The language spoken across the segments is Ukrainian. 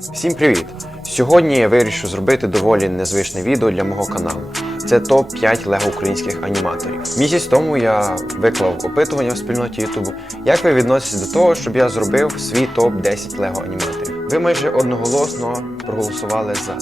Всім привіт! Сьогодні я вирішив зробити доволі незвичне відео для мого каналу. Це топ-5 лего українських аніматорів. Місяць тому я виклав опитування в спільноті Ютубу, як ви відноситесь до того, щоб я зробив свій топ-10 лего аніматорів. Ви майже одноголосно проголосували за.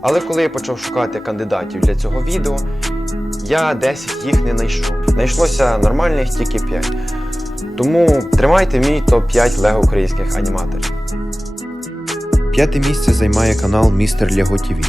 Але коли я почав шукати кандидатів для цього відео, я 10 їх не знайшов. Знайшлося нормальних тільки 5. Тому тримайте мій топ-5 лего українських аніматорів. П'яте місце займає канал Містер Лего ТВ.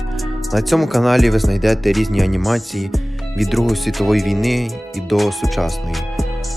На цьому каналі ви знайдете різні анімації від Другої світової війни і до сучасної.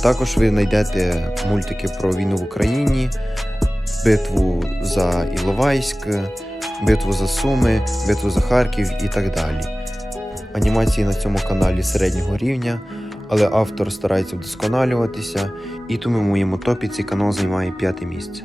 Також ви знайдете мультики про війну в Україні, битву за Іловайськ, битву за Суми, битву за Харків і так далі. Анімації на цьому каналі середнього рівня, але автор старається вдосконалюватися, і тому в моєму топі цей канал займає п'яте місце.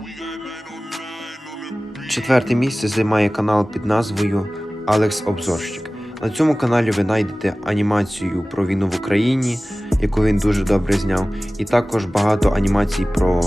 Четверте місце займає канал під назвою Алекс Обзорщик. На цьому каналі ви знайдете анімацію про війну в Україні, яку він дуже добре зняв, і також багато анімацій про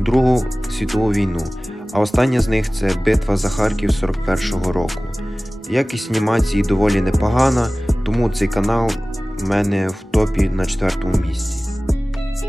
Другу світову війну. А остання з них це битва за Харків 41-го року. Якість анімації доволі непогана, тому цей канал в мене в топі на четвертому місці.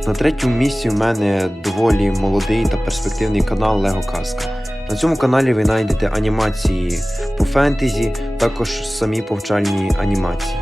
На третьому місці в мене доволі молодий та перспективний канал Лего Казка. На цьому каналі ви знайдете анімації по фентезі, також самі повчальні анімації.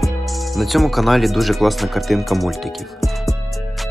На цьому каналі дуже класна картинка мультиків.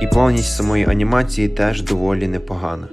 І плавність самої анімації теж доволі непогана.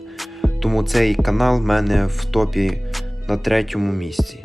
Тому цей канал в мене в топі на третьому місці.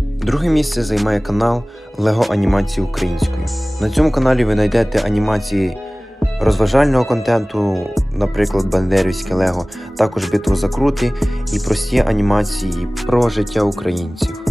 Друге місце займає канал Лего Анімації українською. На цьому каналі ви знайдете анімації розважального контенту, наприклад, Бандерівське Лего, також битву за крути і прості анімації про життя українців.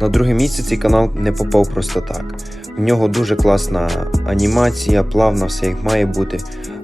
На друге місце цей канал не попав просто так. В нього дуже класна анімація, плавна, все як має бути.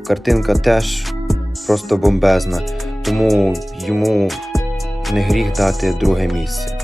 Картинка теж просто бомбезна, тому йому не гріх дати друге місце.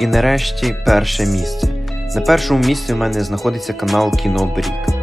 І нарешті перше місце. На першому місці в мене знаходиться канал Кіно Брік.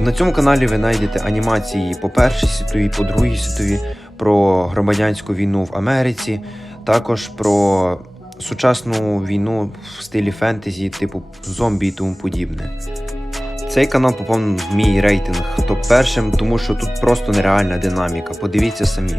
На цьому каналі ви знайдете анімації по Першій світовій, по Другій світовій, про громадянську війну в Америці, також про сучасну війну в стилі фентезі, типу зомбі і тому подібне. Цей канал попав в мій рейтинг топ-першим, тому що тут просто нереальна динаміка. Подивіться самі,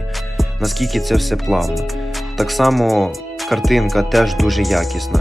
наскільки це все плавно. Так само картинка теж дуже якісна.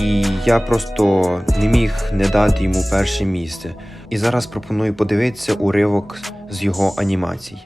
І я просто не міг не дати йому перше місце. І зараз пропоную подивитися уривок з його анімацій.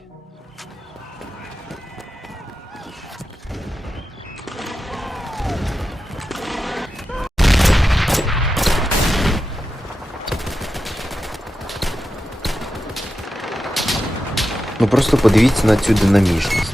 Ну просто подивіться на цю динамічність.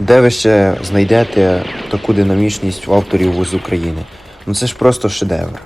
Де ви ще знайдете таку динамічність в авторів з України? Ну це ж просто шедевр.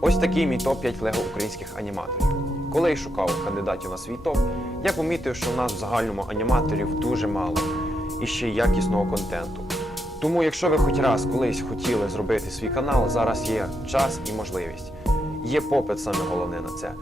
Ось такий мій топ-5 лего українських аніматорів. Коли я шукав кандидатів на свій топ, я помітив, що в нас в загальному аніматорів дуже мало і ще й якісного контенту. Тому, якщо ви хоч раз колись хотіли зробити свій канал, зараз є час і можливість. Є попит саме головне на це.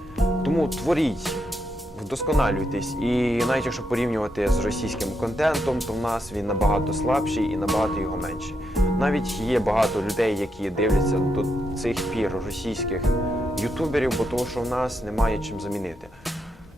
Тому творіть, вдосконалюйтесь, і навіть якщо порівнювати з російським контентом, то в нас він набагато слабший і набагато його менше. Навіть є багато людей, які дивляться до цих пір російських ютуберів, бо того, що в нас немає чим замінити.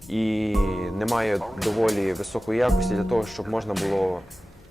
І немає доволі високої якості для того, щоб можна було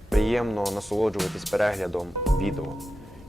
приємно насолоджуватись переглядом відео.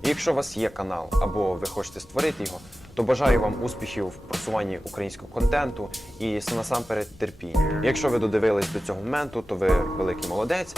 Якщо у вас є канал або ви хочете створити його, то бажаю вам успіхів в просуванні українського контенту і насамперед терпіння. Якщо ви додивились до цього моменту, то ви великий молодець.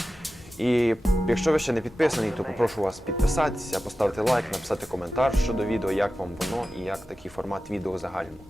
І якщо ви ще не підписані, то попрошу вас підписатися, поставити лайк, написати коментар щодо відео, як вам воно і як такий формат відео загальному.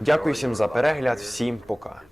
Дякую всім за перегляд, всім пока.